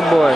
Soldier Boy.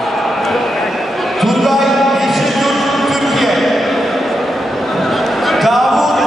Turgay Yeşilgül Türkiye. Davut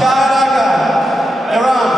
Şahraka, Iran.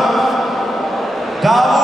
Davut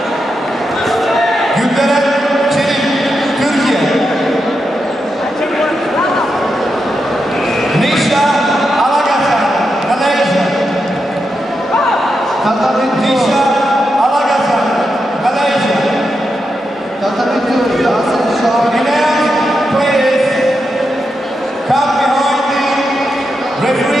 every